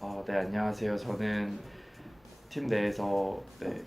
아, 네, 안녕하세요. 저는 팀 내에서 네,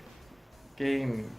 게임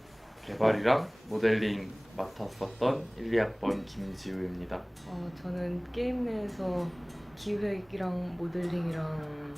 개발이랑 모델링 맡았었던 1, 2학번 김지우입니다. 어, 저는 게임 내에서 기획이랑 모델링이랑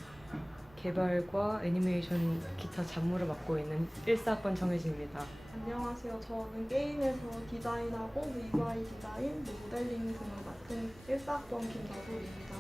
개발과 애니메이션 기타 잡무를 맡고 있는 1사학번 정혜진입니다. 안녕하세요. 저는 게임에서 디자인하고 UI 디자인, 모델링 등을 맡은 1사학번 김나솔입니다.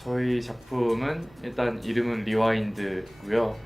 어, 저희 작품은 일단 이름은 리와인드고요.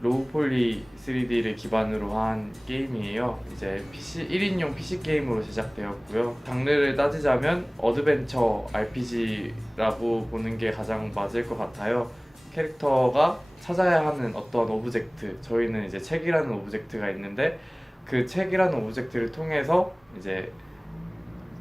로우폴리 3D를 기반으로 한 게임이에요. 이제 PC 1인용 PC 게임으로 제작되었고요. 장르를 따지자면 어드벤처 RPG라고 보는 게 가장 맞을 것 같아요. 캐릭터가 찾아야 하는 어떤 오브젝트, 저희는 이제 책이라는 오브젝트가 있는데 그 책이라는 오브젝트를 통해서 이제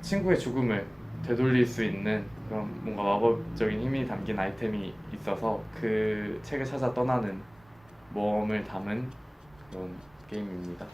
친구의 죽음을 되돌릴 수 있는 그런 뭔가 마법적인 힘이 담긴 아이템이 있어서 그 책을 찾아 떠나는 모험을 담은 그런 게임입니다.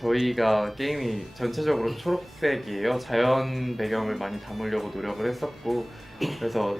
저희가 게임이 전체적으로 초록색이에요. 자연 배경을 많이 담으려고 노력을 했었고 그래서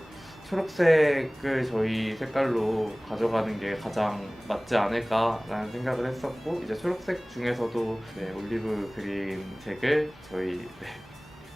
초록색을 저희 색깔로 가져가는 게 가장 맞지 않을까라는 생각을 했었고 이제 초록색 중에서도 네, 올리브 그린 색을 저희 네,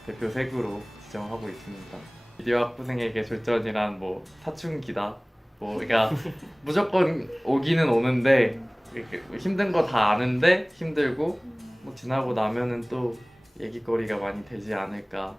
대표 색으로 지정하고 있습니다. 미디어 학부생에게 졸전이란 뭐 사춘기다. 뭐 그러니까 무조건 오기는 오는데 이렇게 힘든 거 다 아는데 힘들고 뭐 지나고 나면은 또 얘기거리가 많이 되지 않을까.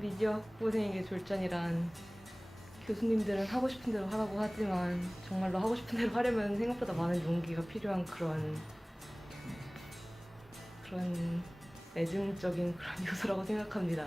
미디어 학부생에게 졸전이란 교수님들은 하고 싶은 대로 하라고 하지만 정말로 하고 싶은 대로 하려면 생각보다 많은 용기가 필요한 그런 그런 애증적인 그런 요소라고 생각합니다.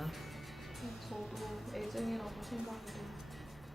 저도 애증이라고 생각해요.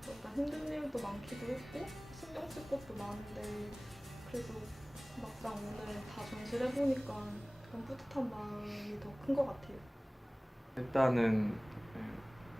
일단 힘든 일도 많기도 했고 신경 쓸 것도 많은데 그래도 막상 오늘 다 전시를 해보니까 약간 뿌듯한 마음이 더 큰 것 같아요. 일단은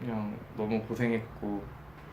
그냥 너무 고생했고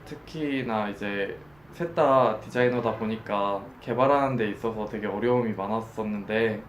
특히나 이제 셋 다 디자이너다 보니까 개발하는 데 있어서 되게 어려움이 많았었는데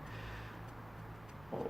어,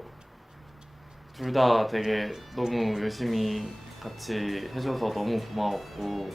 둘 다 되게 너무 열심히 같이 해줘서 너무 고마웠고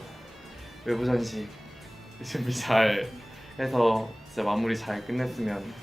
외부 전시 준비 잘 해서 진짜 마무리 잘 끝냈으면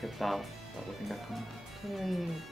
좋겠다라고 생각합니다. 저는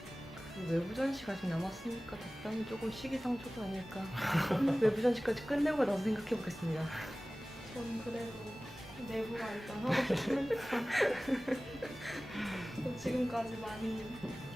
그 외부 전시가 아직 남았으니까 적당히 조금 시기상조가 아닐까. 외부 전시까지 끝내고 나서 생각해 보겠습니다. 전 그래도 내부가 일단 하고 싶으니까 또 지금까지 많이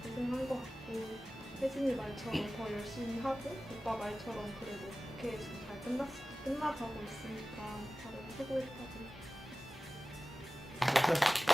고생한 것 같고 혜진이 말처럼 더 열심히 하고 오빠 말처럼 그래도 좋게 잘 끝났, 끝나가고 있으니까 다들 수고했다고